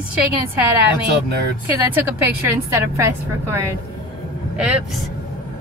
he's shaking his head at What's me. up, nerds? Because I took a picture instead of press record. Oops.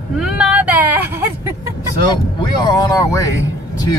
My bad. So we are on our way to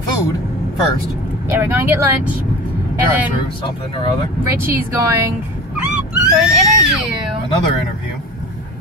food first. yeah, we're going to get lunch. And Drive then through something or other. Richie's going for an interview. Another interview.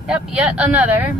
Yep, yet another.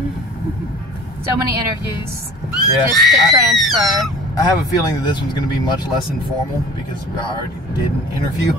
So many interviews Yeah. just to transfer. I have a feeling that this one's going to be much less informal because we already did an interview.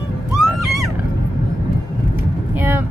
Yep,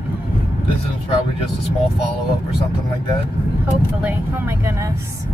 This is probably just a small follow up or something like that. hopefully. Oh my goodness.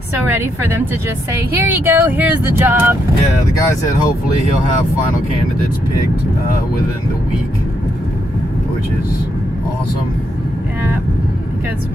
So ready for them to just say, here you go, here's the job. Yeah, the guy said hopefully he'll have final candidates picked uh, within the week, which is awesome. Yeah, because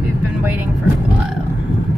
we've been waiting for a while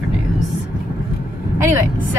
for news. Anyway, so,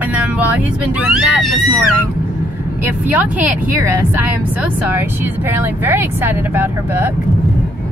and then while he's been doing that this morning, if y'all can't hear us, I am so sorry. She's apparently very excited about her book.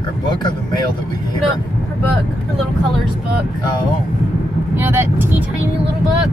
Her book or the mail that we gave No, her? her book, her little colors book. Oh, You know that teeny tiny little book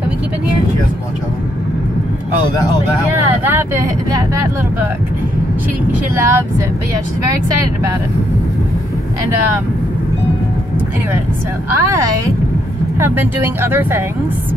that we keep in here? she has a bunch of them. Oh, that. Oh, that yeah, one. that bit, that that little book. She she loves it, but yeah, she's very excited about it. And um, anyway, so I have been doing other things.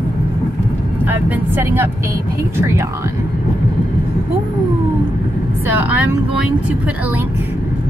I've been setting up a Patreon. Woo. So I'm going to put a link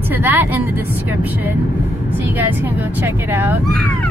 to that in the description, so you guys can go check it out.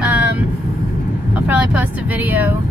Um, I'll probably post a video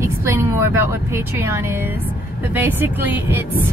explaining more about what Patreon is. But basically, it's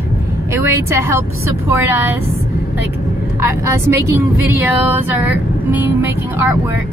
a way to help support us, like us making videos or me making artwork.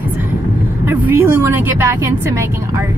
I really want to get back into making art.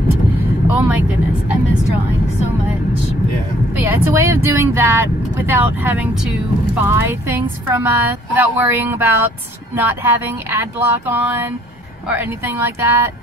Oh my goodness, I miss drawing so much. Yeah. But yeah, it's a way of doing that without having to buy things from us, without worrying about not having ad block on or anything like that.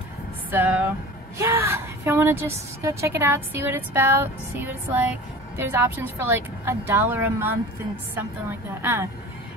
So yeah, if y'all want to just go check it out, see what it's about, see what it's like. There's options for like a dollar a month and something like that. Uh,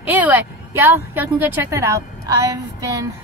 anyway, y'all, y'all can go check that out. I've been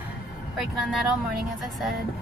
working on that all morning, as I said.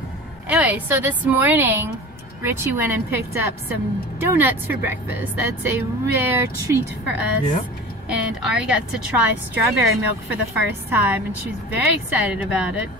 Anyway, so this morning, Richie went and picked up some donuts for breakfast. That's a rare treat for us. Yep. And Ari got to try strawberry milk for the first time, and she was very excited about it.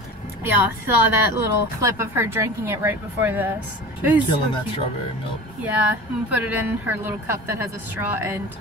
Yeah, I saw that little clip of her drinking it right before this. She's killing so that strawberry milk. Yeah, and put it in her little cup that has a straw, and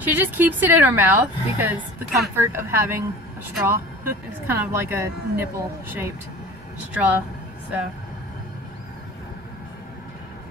she just keeps it in her mouth because the comfort of having straw. it's kind of like a nipple-shaped straw, so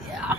yeah.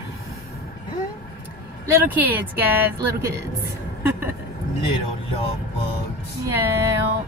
Little kids, guys, little kids. Little love bugs. Yeah.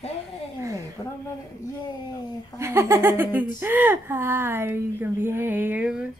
Hey, but I'm not. Yay! Hi. Hi, are you gonna behave?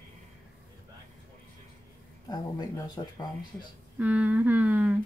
I will make no such promises. Mm-hmm.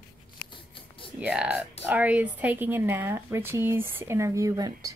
Yeah, Ari is taking a nap. Richie's interview went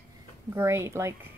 great. Like,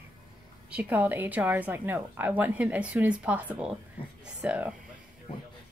she called HR. Is like, no, I want him as soon as possible. So,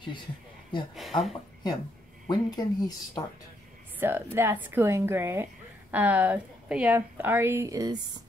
She's. Yeah, I want him. When can he start? so that's going great. Uh, but yeah, Ari is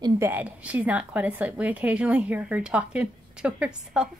in bed. She's not quite asleep. We occasionally hear her talking to herself.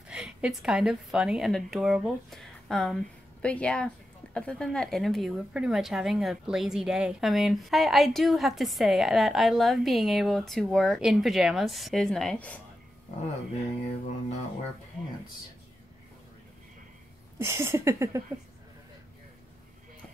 It's kind of funny and adorable. Um, but yeah, other than that interview, we're pretty much having a lazy day. I mean, I, I do have to say that I love being able to work in pajamas. It is nice. I love being able to not wear pants.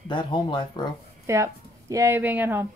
That home life, bro. Yep. Yay, being at home.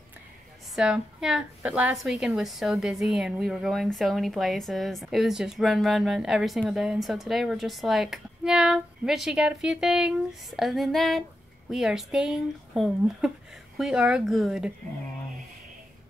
So, yeah, but last weekend was so busy and we were going so many places. It was just run, run, run every single day. And so today we're just like, yeah, Richie got a few things. Other than that, we are staying home. we are good.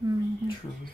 Mhm. Truth. Truth.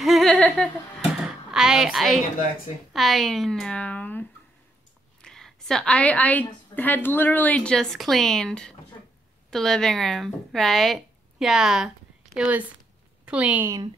I I I know. So I I had literally just cleaned the living room, right? Yeah. It was clean.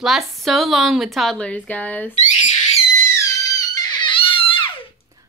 Lasts so long with toddlers, guys.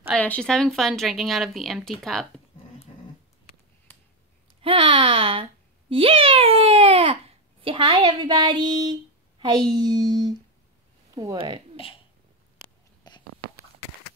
Oh yeah, she's having fun drinking out of the empty cup. Ha! Yeah! Say hi, everybody. Hi. What?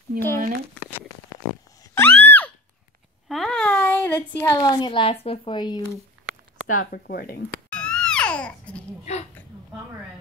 You want it? Hi. Let's see how long it lasts before you stop recording. Okay. the phone proved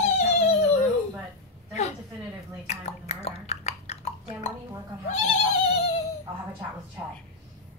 that Chet was in the room, but doesn't definitively to the murder. Dan, when you work on having a code, I'll have a chat with Chet.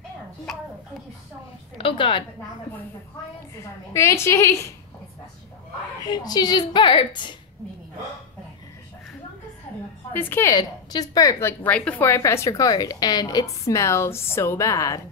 And Charlotte, thank you so much for your Oh, God. But now that one of your clients is our main Richie, it's best to go. she just burped. Maybe not, but I think you should. Bianca's having a party This kid just burped like right before I pressed record, and it smells so bad.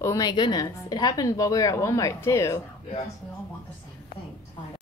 Oh my goodness. It happened while we were at Walmart too. Yeah. Because we all want the same thing. to find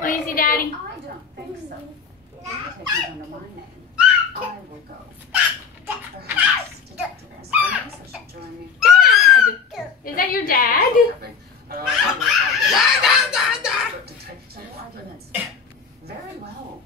What is it, Daddy? I don't think so. You can take it under my name. I will go. Perhaps Detective Espinosa should join me. Dad! Is that your dad? Very well.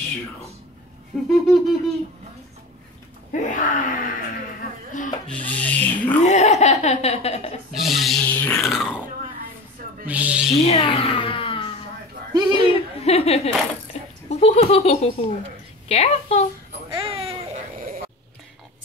Whoa. Careful.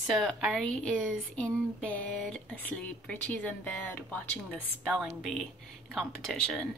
So Ari is in bed asleep. Richie's in bed watching the spelling bee competition.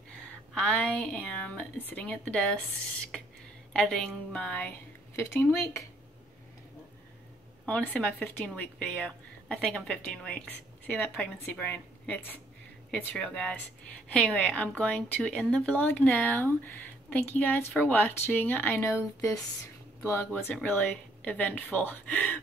I am sitting at the desk editing my 15 week. I want to say my 15 week video. I think I'm 15 weeks. See that pregnancy brain? It's it's real, guys. Anyway, I'm going to end the vlog now. Thank you guys for watching. I know this vlog wasn't really eventful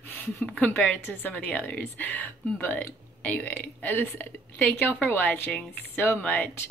compared to some of the others, but anyway, as I said, thank y'all for watching so much.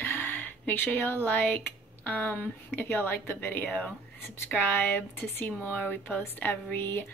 Make sure y'all like um, if y'all like the video. Subscribe to see more. We post every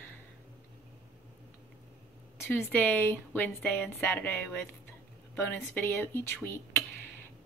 Tuesday, Wednesday, and Saturday with a bonus video each week.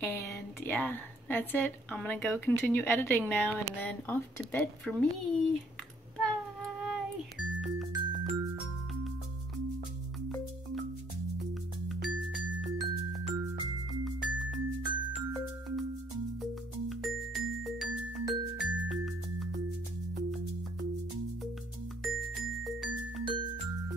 And yeah, that's it. I'm gonna go continue editing now and then off to bed for me. Bye.